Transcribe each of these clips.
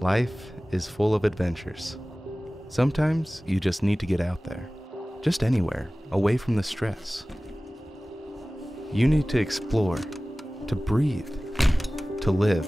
Life is full of adventures. Sometimes you just need to get out there, just anywhere, away from the stress. You need to explore, to breathe, to live.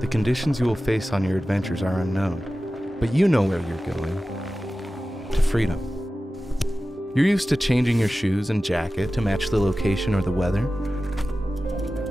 The conditions you will face on your adventures are unknown, but you know where you're going to freedom. You're used to changing your shoes and jacket to match the location or the weather.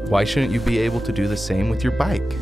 Why shouldn't you be able to do the same with your bike?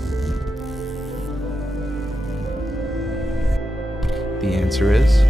The answer is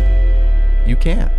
you can.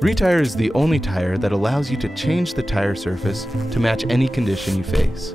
reTyre is the only tire that allows you to change the tire surface to match any condition you face.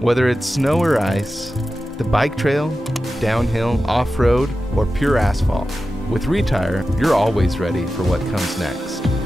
Whether it's snow or ice, the bike trail, downhill, off road, or pure asphalt, with reTyre, you're always ready for what comes next.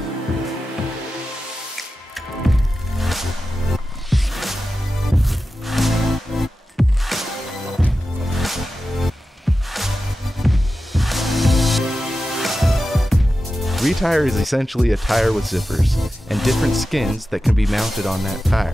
reTyre is essentially a tire with zippers and different skins that can be mounted on that tire.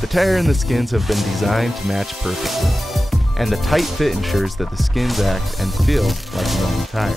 The tire and the skins have been designed to match perfectly, and the tight fit ensures that the skins act and feel like a normal tire.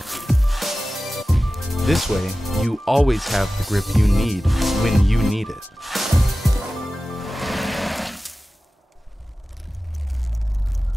This way, you always have the grip you need when you need it.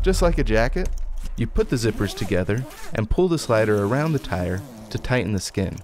Just like a jacket, you put the zippers together and pull the slider around the tire to tighten the skin.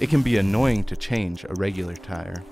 It can be annoying to change a regular tire.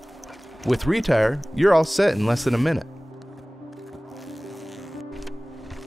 With reTyre, you're all set in less than a minute.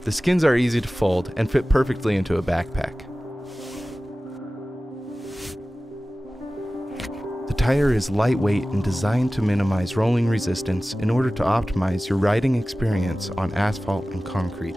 The skins are easy to fold and fit perfectly into a backpack. The tire is lightweight and designed to minimize rolling resistance in order to optimize your riding experience on asphalt and concrete.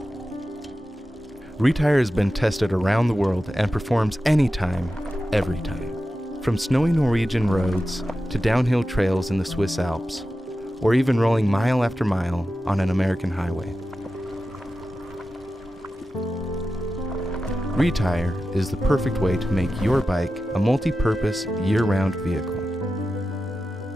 reTyre has been tested around the world and performs anytime, every time. From snowy Norwegian roads to downhill trails in the Swiss Alps, or even rolling mile after mile on an American highway. reTyre is the perfect way to make your bike a multi purpose, year round vehicle.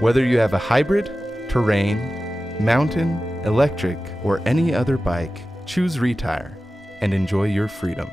Whether you have a hybrid, terrain, mountain, electric, or any other bike, choose reTyre and enjoy your freedom.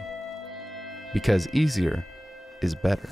Because easier is better.